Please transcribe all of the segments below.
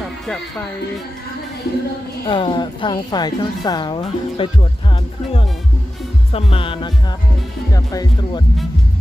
ครับจะไปทางฝ่ายเจ้าสาวไปตรวจทานเครื่องสมานะครับ จะไปตรวจ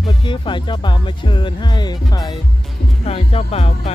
เมื่อกี้ฝ่ายเจ้าบ่าวมาเชิญให้ฝ่ายทางเจ้าบ่าวไป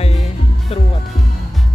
ตรวจ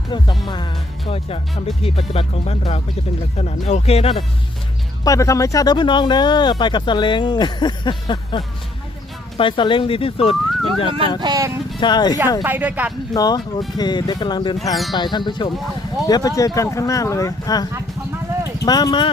เครื่องสัมมาก็จะทำพิธีปฏิบัติของบ้านเราก็จะเป็นลักษณะโอเคนั่นน่ะไปไปธรรมชาติเด้อพี่น้องเด้อไปกับสเลงไปสเลงดีที่สุด ยาน้ำมักานศแพงใช่อยากไปด้วยกันเนาะโอเค เดี๋ยวกำลังเดินทางไปท่านผู้ชม เดี๋ยวไปเจอกันข้างหน้าเลยอะอัดเขามาเลยมามา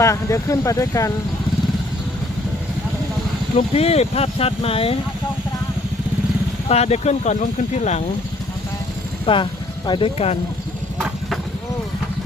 ป่ะเดี๋ยวขึ้นไปด้วยกันลุงพี่ภาพชัดไหมป่ะเดี๋ยวขึ้นก่อนผมขึ้นที่หลังป่ะไปด้วยกัน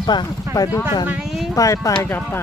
ป่ะไปด้วยกัน ไปไปกับไป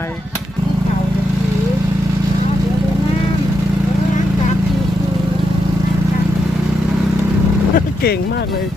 เก่งมากเลย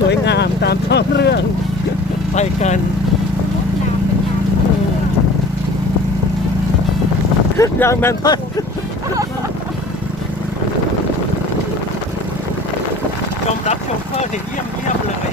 สวยงามตามชอบเรื่อง ไปกันอืมอย่างนั้นไปยอมรับโชเฟอร์นี่เยี่ยมเยี่ยมเลย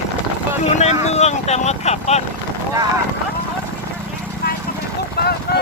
อยู่ในเมืองแต่มาขับบ้านจ้า เ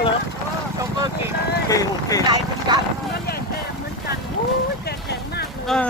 หรอโชเฟอร์เก่งเก่งเก่งใจเหมือนกันอ่า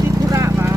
ที่ธุระมา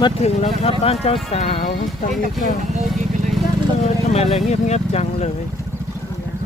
มาถึงแล้วครับบ้านเจ้าสาวตอนนี้ก็เออทำไมอะไรเงียบเงียบๆจังเลย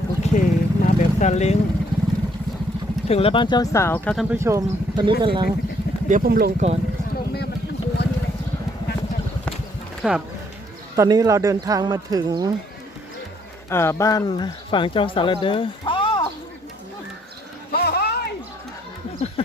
โอเค มาแบบซาเล้ง ถึงแล้วบ้านเจ้าสาวครับท่านผู้ชม ตอนนี้กำลัง เดี๋ยวผมลงก่อนครับ ตอนนี้เราเดินทางมาถึงอ่าบ้านฝั่งเจ้าสาวแล้วเด้อพ่อพ่อเฮ้ย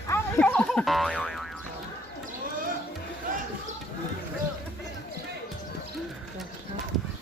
เอาโย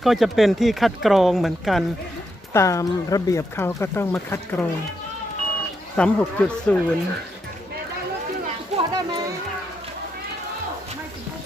ก็จะเป็นที่คัดกรองเหมือนกันตามระเบียบเขาก็ต้องมาคัดกรอง สามหกจุดศูนย์กลัวได้ไหม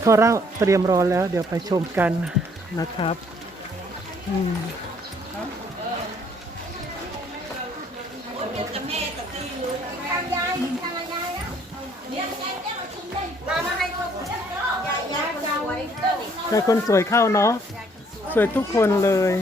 ก็เราเตรียมรอแล้ว เดี๋ยวไปชมกันนะครับ อืมแต่คนสวยเข้าเนาะ สวยทุกคนเลย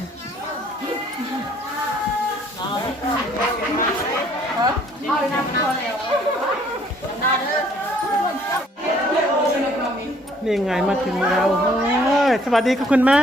นี่ไงมาถึงแล้วโอ้ยสวัสดีครับคุณแม่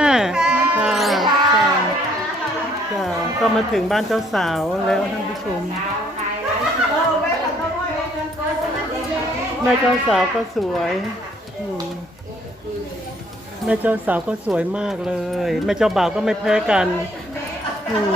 จ้าจ้าจ้าก็มาถึงบ้านเจ้าสาวแล้วท่านผู้ชม แม่เจ้าสาวก็สวยอืมแม่เจ้าสาวก็สวยมากเลย แม่เจ้าบ่าวก็ไม่แพ้กันอืม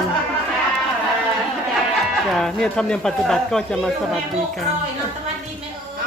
จ้าเนี่ยทำเนียมปฏิบัติก็จะมาสวัสดีกัน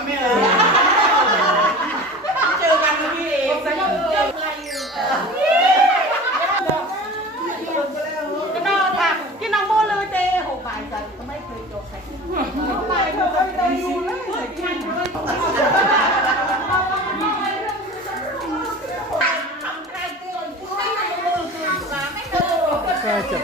เจ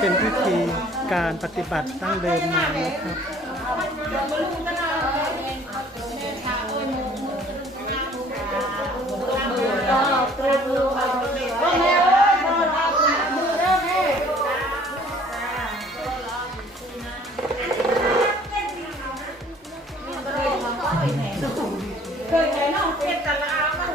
เป็นพิธีการปฏิบัติตั้งเดิมมานะครับ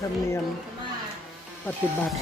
ธรรมเนียม ปฏิบัติ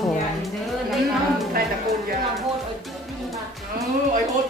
ของใส่ตะกูลยาเออไอ้โหด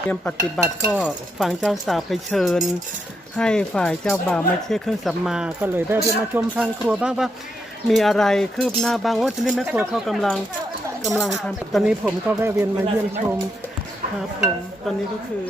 เตรียมปฏิบัติก็ฝั่งเจ้าสาวไปเชิญ ให้ฝ่ายเจ้าบ่าวมาเช็คเครื่องสัมมาก็เลยได้มาชมทางครัวบ้างว่ามีอะไรคืบหน้าบ้างว่าทีนี้แม่ครัวเขากำลังกำลังทำตอนนี้ผมก็แวะเวียนมาเยี่ยมชมครับผมตอนนี้ก็คือ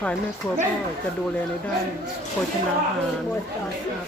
ฝ่ายแม่ครัวก็จะดูแลในด้านโภชนาอาหารนะครับ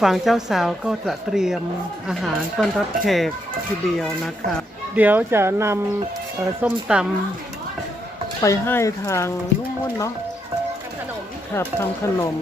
ฝั่งเจ้าสาวก็จะเตรียมอาหารต้อนรับแขกทีเดียวนะครับเดี๋ยวจะนำส้มตำไปให้ทางลุงมุ่นเนาะทำขนมครับทำขนม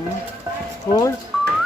โอ้ย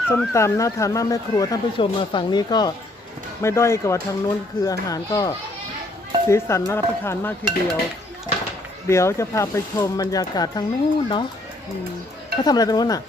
ส้มตำน่าทานมากแม่ครัวท่านผู้ชมมาฝั่งนี้ก็ไม่ด้อยกว่าทางนู้นคืออาหารก็สีสันน่ารับประทานมากทีเดียว เดี๋ยวจะพาไปชมบรรยากาศทางนู้นเนาะเขาทำอะไรตรงนู้นอะ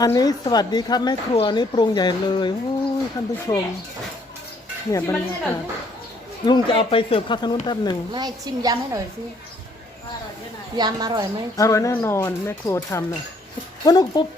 อันนี้สวัสดีครับแม่ครัวอันนี้ปรุงใหญ่เลยโอ้ยท่านผู้ชม เนี่ยบรรยากาศลุงจะเอาไปเสิร์ฟข้าวทางนู้นแป๊บหนึ่งไม่ชิมยำให้หน่อยสิยำอร่อยไหมอร่อยแน่นอนแม่ครัวทำนะวันนุกปุ๊บ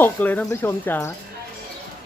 หกเลยท่านผู้ชมจ๋า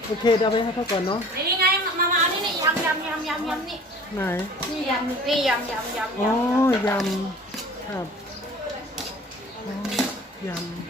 โอเคเดี๋ยวเอาไปให้เขาก่อนเนาะนี่ไงมามานี่นี่ยำยำยำยำยำนี่ไหนนี่ยำนี่ยำยำยำอ๋อยยำครับอ๋อ ย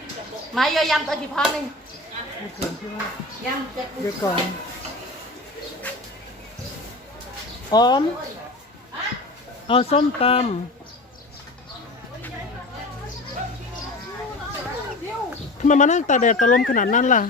ำมาเยอะยำตัวกี่พอหนึ่งไม่เกินที่ว่ายำจะเดี๋ยวก่อนออม เอาส้มตำทำไมมานั่งตากแดดตะลมขนาดนั้นล่ะ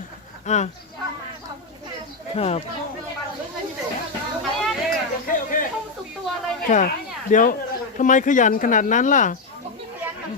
อะ ครับค่ะ เดี๋ยวทำไมขยันขนาดนั้นล่ะ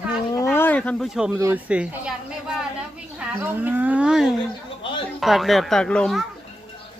โอ้ยท่านผู้ชมดูสิขยันไม่ว่านะวิ่งหาโอ้ยตากแดดตากลม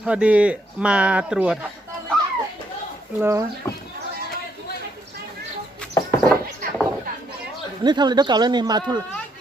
พอดีมาตรวจเหรออันนี้ทำอะไรเดี๋ยวกลับแล้วนี่มาทุ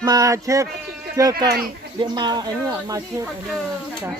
มาเช็คเจอกันเดี๋ยวมาไอ้เนี่ยมาเช็คไอ้นี่จ้ะ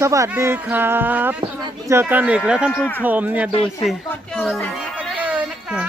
สวัสดีครับ เจอกันอีกแล้วท่านผู้ชมเนี่ยดูสิเออจ้ะ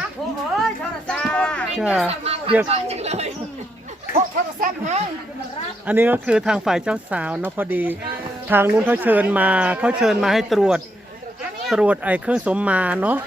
จ้ะ เดี๋ยวอันนี้ก็คือทางฝ่ายเจ้าสาวเนาะพอดี ทางนู้นเขาเชิญมาเขาเชิญมาให้ตรวจตรวจไอ้เครื่องสมมาเนาะ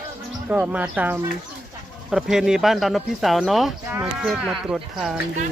ก็มาตามประเพณีบ้านเราเนาะพี่สาวเนาะมาเช็คมาตรวจทานดู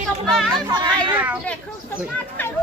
เชื่อแป้งกินขนมขนมเด็กคือเฮ้ย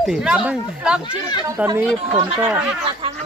ติดไม่ลองชิมขนมตอนนี้ผมก็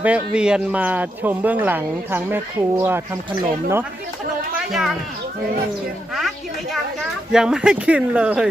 แวะเวียนมาชมเบื้องหลังทางแม่ครัวทำขนมเนาะขนมมายังเออฮะกินหรือยังจ้ายังไม่ได้กินเลย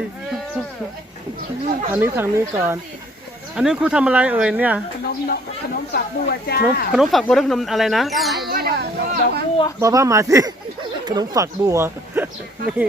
อันนี้ทางนี้ก่อน อันนี้ครูทำอะไรเอ่ยเนี่ย ขนมนกขนมฝักบัวจ้า ขนมขนมฝักบัวหรือขนมอะไรนะดอกบัวบอกว่ามาสิขนมฝักบัวนี่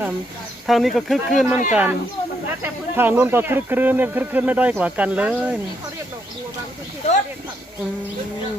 ทำทางนี้ก็คลึกคลื่นเหมือนกันทางนู้นก็คลึกคลื่นเนี่ยคลึกคลื่นไม่ด้อยกว่ากันเลยอืม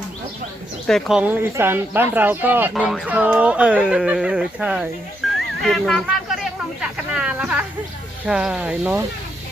แต่ของอีสานบ้านเราก็นมโชว์เออใช่คือนมบ้านก็เรียกนมจักรนาแล้วค่ะใช่เนาะ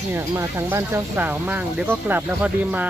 เนี่ยมาทางบ้านเจ้าสาวมั่ง เดี๋ยวก็กลับแล้วพอดีมา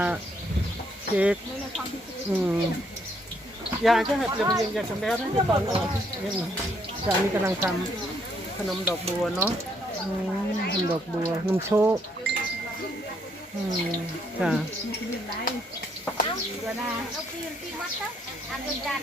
เค้กอืมอยากจะให้เปลี่ยนเป็นอยากทำแล้วนะเดี๋ยวตอนออกเนี่ยจะอันนี้กำลังทำ ขนมดอกบัวเนาะอืมขนมดอกบัวนมโชคอืมค่ะ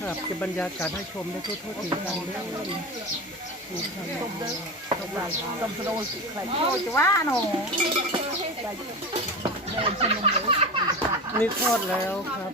ครับจะบรรยากาศให้ชมได้ทั่วๆถึงกันเลยต้มสโลสิใครโชจะว่าหนูนี่ทอดแล้วครับ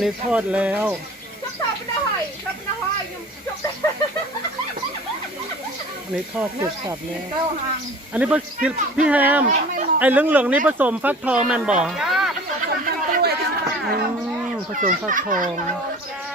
นี่ทอดแล้ว นี่ทอดเสร็จสับแล้วอันนี้พี่พี่แฮม ไอ้เหลืองๆนี่ผสมฟักทองแมนบอกอืมผสมฟักทอง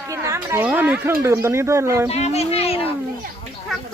กินน้ำอะไรโอ้มีเครื่องดื่มตรงนี้ด้วยเลยอืมพี่เมียน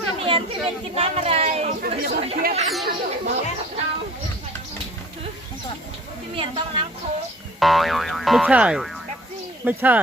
พี่เมียนกินน้ำอะไรพี่เมียนต้องน้ำโค้กไม่ใช่ ไม่ใช่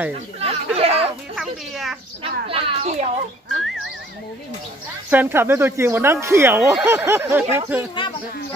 เขียวมีทั้งเบียร์เขียวแฟนคลับได้ตัวจริงว่าน้ำเขียว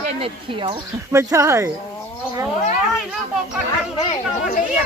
เย็นเน็ตเขียวไม่ใช่ โอ้ยเลือกบอกก่อนทำเลยเราเรียก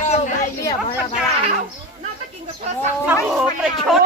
เรียกมาแล้วน้องไปกินกับเธอสักหน่อยประชด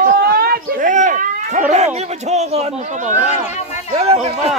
เอ๊ะเขาเรื่องนี้มาโชว์ก่อนเขาบอกว่าบอกว่า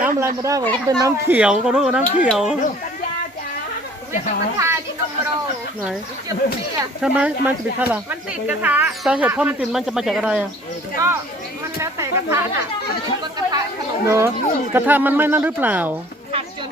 น้ำอะไรมาได้บอกว่าเป็นน้ำเขียวเขารู้ว่าน้ำเขียวเรียกประทานที่นมโรไหนเจียมเสียใช่ไหมมันจะเป็นท่าไรมันติดกระทะสาเหตุเพราะมันติดมันจะมาจากอะไรอะก็มันแล้วแต่ กระทะน่ะก็กระทะขนมเนอะกระทะมันไม่นั่นหรือเปล่าขัดจน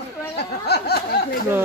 เหรอ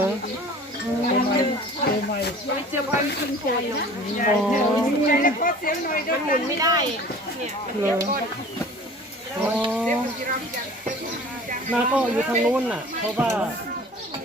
อืมเจียวพันขึ้นโคนนะอ๋อใจแล้วยนะอ๋อไม่ได้เหรออ๋อน้าก็อยู่ทางนู้นน่ะ เพราะว่าอืมโยจรเลยอ๋อพ่อจรเลยปัญญานั่นแหละเธอยู่นะเอ๊ะมองนู้นน่ะเพราะนึง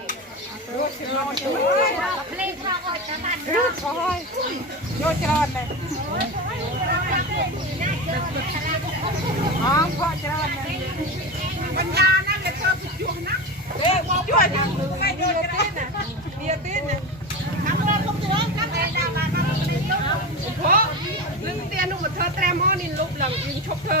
เตียนนุ่มเธอแตรมอนินลุบหลังยิงชกเธอ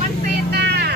มันติดน่ะ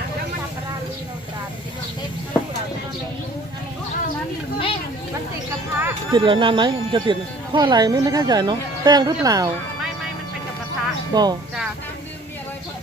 มันติดกระทะติดแล้วนานไหมมันจะติดเพราะอะไรไม่ไม่เข้าใจเนาะแป้งหรือเปล่าไม่ไม่มันเป็นกับกระทะบอกจ้ะ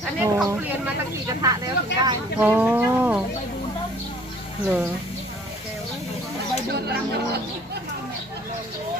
อันนี้เขาเรียนมาตั้งกี่กระทะแล้วถึงได้อ๋อเหรอ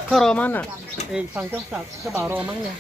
เขารอมันอะเอ้ฟังเจ้าสาวเจ้าบ่าวรอมั้งเนี่ย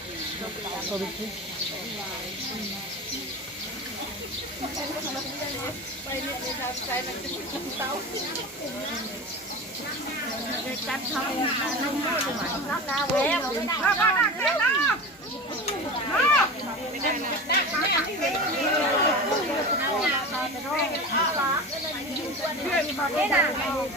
ร อด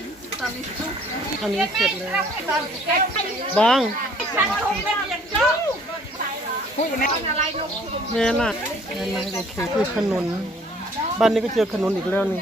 ู สิอันนี้เสร็จแล้วบางแม่น่ะแม่น่ะโอเคคือขนุน บ้านนี้ก็เจอขนุนอีกแล้วนี่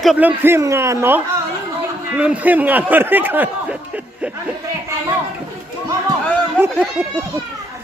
เกือบลืมทีมงานเนาะลืมทีมงานมาด้วยกัน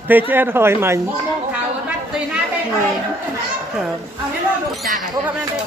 เทเจอรอยใหม่ เขาบัดตีหน้าได้ครับเอาให้เราดูจ้าพวกเขาไม่ได้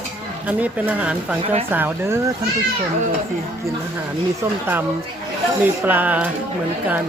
อันนี้เป็นอาหารฝั่งเจ้าสาวเด้อท่านผู้ชมดูสิกินอาหารมีส้มตำมีปลาเหมือนกัน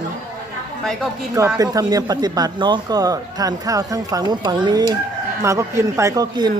ไปก็กินก็เป็นธรรมเนียมปฏิบัติเนาะก็ทานข้าวทั้งฝั่งนู้นฝั่งนี้ มาก็กินไปก็กิน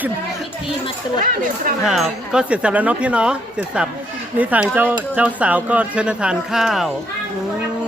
กินที่มาตรวจตรวจครับก็เสร็จสับแล้วเนาะพี่เนาะเสร็จสับนี่ทางเจ้าเจ้าสาวก็เชิญทานข้าวอืม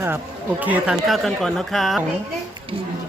ครับ โอเคทานข้าวกันก่อนนะครับ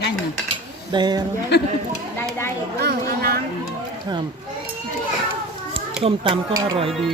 ได้ไหมแดงได้ได้อ้าวอันนั้นครับส้มตำก็อร่อยดี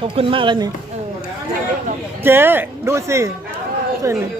ขอบคุณมากเลยนี่ เจ๊ ดูสิช่วยหน่อย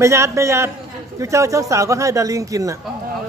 ไม่ญาติไม่ญาติอยู่เจ้าเจ้าสาวก็ให้ดาริงกินอะ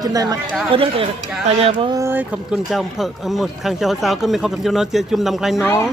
กินได้ไหมก็เรื่องเกิดตายายเว้ยขอบคุณเจ้าเพิกเอาหมดทางเจ้าสาวก็มีความสำคัญเนาะเจจุ่มนำใครเน้อง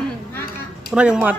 ก็มาย่างหมด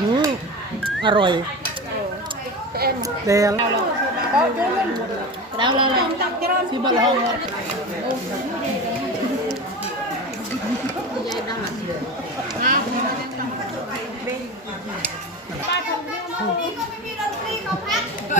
อืมอร่อยแดงเราเราเราที่บนห้อง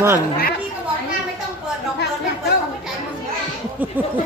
มันพี่ก็บอกว่าไม่ต้องเปิดดอกเปิดไม่เปิดเขาไม่ใจมึงเนี่ย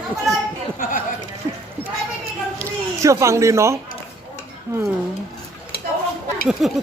เขาก็เลยไม่ไม่มีดนตรีเชื่อฟังดีเนาะอืม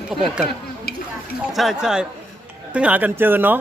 เขาบอกกัน ใช่ใช่เพิ่งหากันเจอเนาะ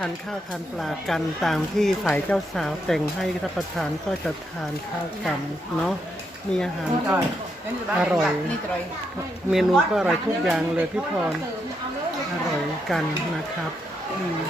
ทานข้าวทานปลากันตามที่ฝ่ายเจ้าสาวแต่งให้รับประทานก็จะทานข้าวกันเนาะมีอาหารก็อร่อย เมนูก็อร่อยทุกอย่างเลยพี่พรอร่อยกันนะครับอืม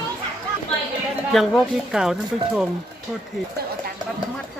ยังวกที่เก่าท่านผู้ชมโทษที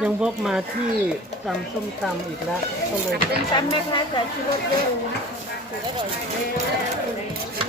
ยังวกมาที่ตำส้มตำอีกแล้วก็เลยเป็นซ้ำแม่ค้าใส่ชูรสเยอะอร่อย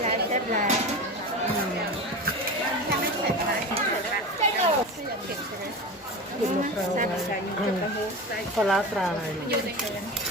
ยายแซ่บแล้วกินมะพร้าวไว้อืม ปลาร้าตราอะไรเนี่ย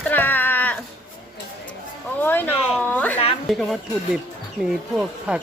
ตรา โอ้ยหนอนี่ก็วัตถุดิบมีพวกผัก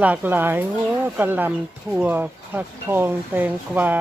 หลากหลายโอ้กระหลำถั่วผักทองแตงกวา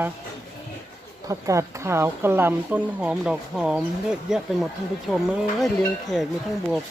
ผักกาดขาวกระหลำต้นหอมดอกหอมเยอะแยะไปหมดท่านผู้ชมเอ้ยเลี้ยงแขกมีทั้งบวบ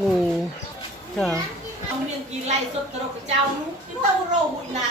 งูจ้า เอาเมียนกีไล่สดกระโดดเจ้านุ๊กที่เต้าโรหุ่นนา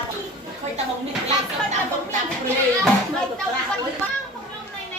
คอยตะบงเมียนไล่สดตามต้มตาเปรี้ยวไม่ต้องไปบ้างของเราในใน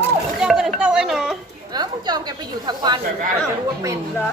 จองกันโต๊ะไอ้เนาะเออมึงจองแกไปอยู่ทั้งวันอ้าวรู้ว่าเป็นเหรอ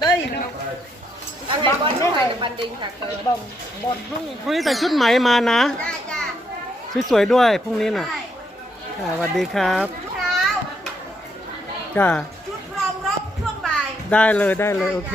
ได้เนาะตั้งแต่บอลไม่ให้กับบันดิงค่ะเคยบ่มพรุ่งพรุ่งนี้แต่งชุดไหมมานะได้จ้าสวยๆด้วยพรุ่งนี้น่ะสวัสดีครับ จ้าชุดรองรบช่วงบ่ายได้เลยได้เลยโอเค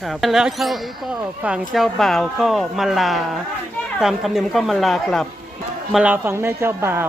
ครับ แล้วเช้านี้ก็ฝั่งเจ้าบ่าวก็มาลา ตามธรรมเนียมก็มาลากลับ มาลาฝั่งแม่เจ้าบ่าว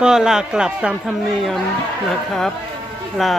ก็ลากลับตามธรรมเนียมนะครับ ลา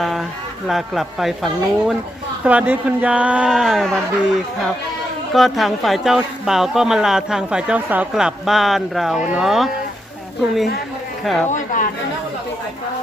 ลากลับไปฝั่งนู้น สวัสดีคุณยายสวัสดีครับ ก็ทางฝ่ายเจ้าบ่าวก็มาลาทางฝ่ายเจ้าสาวกลับบ้านเราเนาะพรุ่งนี้ครับ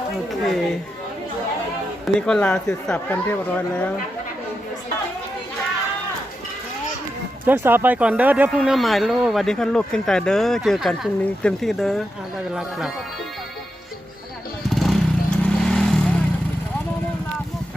โอเคอั นนี้ก็ลาเสร็จสับกันเรียบร้อยแล้วเจ้าสาวไปก่อนเด้อเดี๋ยวพรุ่งนี้หมายลูกสวัสดีครับลูกขึ้นแต่เด้อเจอกันพรุ่งนี้เต็มที่เด้ออ่าได้เวลากลับ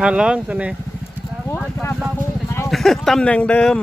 อ่าร้องสิเนี่ยตำแหน่งเดิม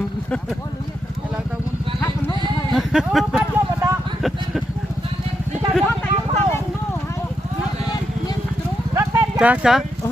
จ้าจ้าอ๋อ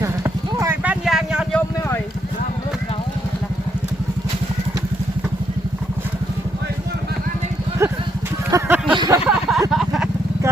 จ้า ผู้หอยบ้านยางยอนยมหน่อย ก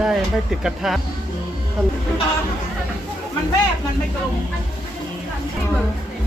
ได้ไม่ติดกระทะทำมันแบบมันไม่ตรง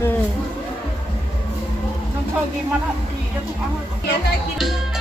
อืมต้องโชว์กินมาแล้วปีจะถูกเอาเขียนได้กิน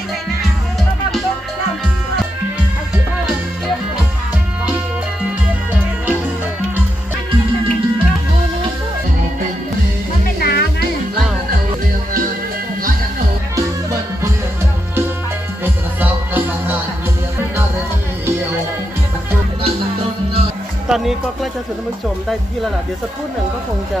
ผู้ชมได้ที่แล้วล่ะเดี๋ยวสักครู่หนึ่งก็คงจะ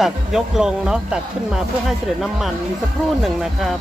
ตักยกลงเนาะตักขึ้นมาเพื่อให้เสด็จน้ำมันอีกสักครู่หนึ่งนะครับ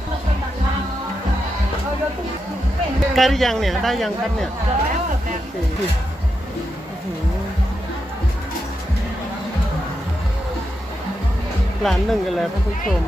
ใกล้หรือยังเนี่ยได้ยังครับเนี่ยโอเคอื้านหนึ่งกันแล้วท่านผู้ชม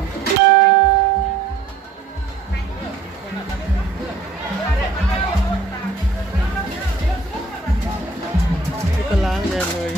ก็ล้างแดงเลย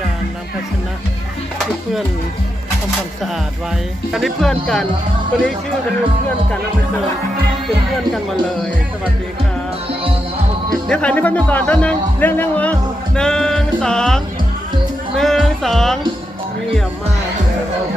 จานล้างภาชนะที่เพื่อนทำความสะอาดไว้ อันนี้เพื่อนกันคนนี้ชื่อกันเป็นเพื่อนกันนะเพื่อนเป็นเพื่อนกันหมาเลย สวัสดีครับโอเคเดี๋ยวถ่ายนี่แป๊บนึงก่อนแป๊บนึงเรียงเรียงวะหนึ่งสองหนึ่งสองเยี่ยมมากเลยโอเค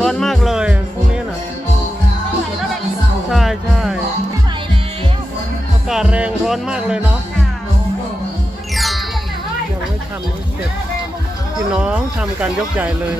ร้อนมากเลยพรุ่งนี้น่ะใช่ใช่อากาศแรงร้อนมากเลยเนาะยังไม่ทำไม่เสร็จ พี่น้องทำการยกใหญ่เลย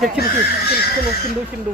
กินกินกินกินกินดูกินดู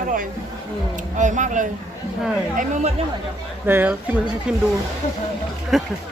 อร่อยอืมอร่อยมากเลย ใช่ ไอ้มือมืดเนี่ยเหมือนกันเดี๋ยวชิมให้ชิมดู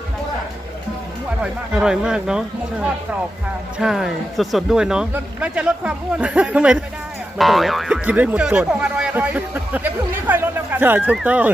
อ ร่อยมากอร่อยมากเนาะหมูทอดกรอบค่ะใช่สดๆด้วยเนาะลดมันจะลดความอ้วนเลยทำไมไม่ได้อะไม่ต้องแล้วกินได้หมดเจกอดแต่ของอร่อยอร่อยเดี๋ยวพรุ่งนี้ค่อยลดแล้วกันใช่ถูกต้อง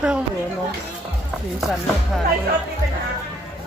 โอ้โหเนาะสีสันน่าทานมาก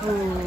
อืม